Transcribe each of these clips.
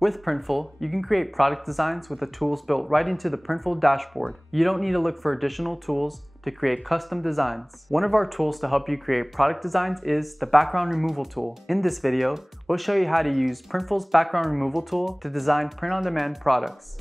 With Printful, you can create product designs with the tools built right into the Printful dashboard. You don't need to look for additional tools to create custom designs. One of our tools to help you create product designs is the background removal tool. In this video, we'll show you how to use Printful's background removal tool to design print-on-demand products.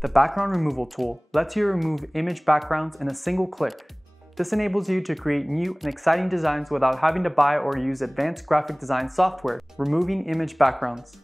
The background removal tool lets you remove image backgrounds in a single click. This enables you to create new and exciting designs without having to buy or use advanced graphic design software, removing image backgrounds.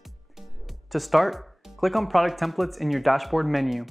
To start, click on Product Templates in your dashboard menu.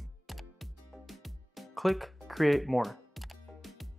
Click Create More.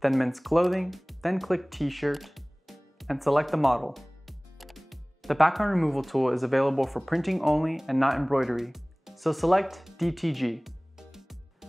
Then Men's Clothing, then click T-shirt, and select the model. The background removal tool is available for printing only and not embroidery, so select DTG.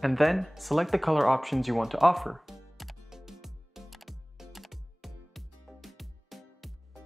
And then select the color options you want to offer.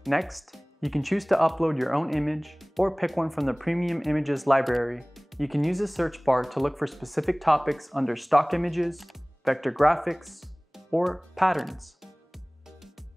Next, you can choose to upload your own image or pick one from the Premium Images library. You can use the search bar to look for specific topics under stock images, vector graphics, or patterns.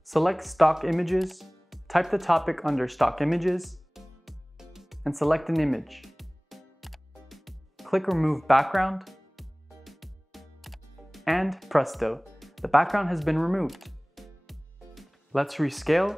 Select stock images, type the topic under stock images, and select an image. Click remove background, and presto, the background has been removed. Let's rescale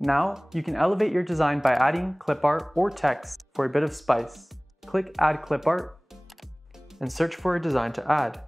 now, you can elevate your design by adding clip art or text for a bit of spice. Click Add Clip Art and search for a design to add.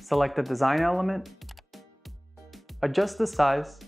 Select the design element, adjust the size,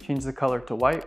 change the color to white,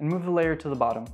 and move the layer to the bottom.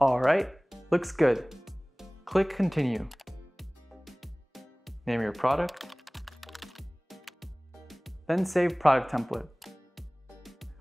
Alright, looks good. Click Continue name your product, then save product template.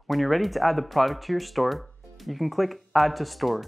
When you're ready to add the product to your store, you can click Add to Store.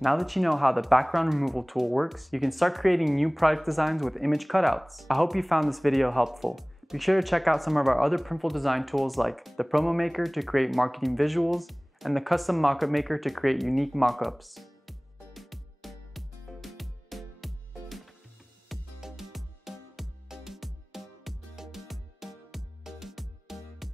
Now that you know how the background removal tool works, you can start creating new product designs with image cutouts. I hope you found this video helpful. Be sure to check out some of our other Printful design tools like the Promo Maker to create marketing visuals and the Custom Mockup Maker to create unique mockups.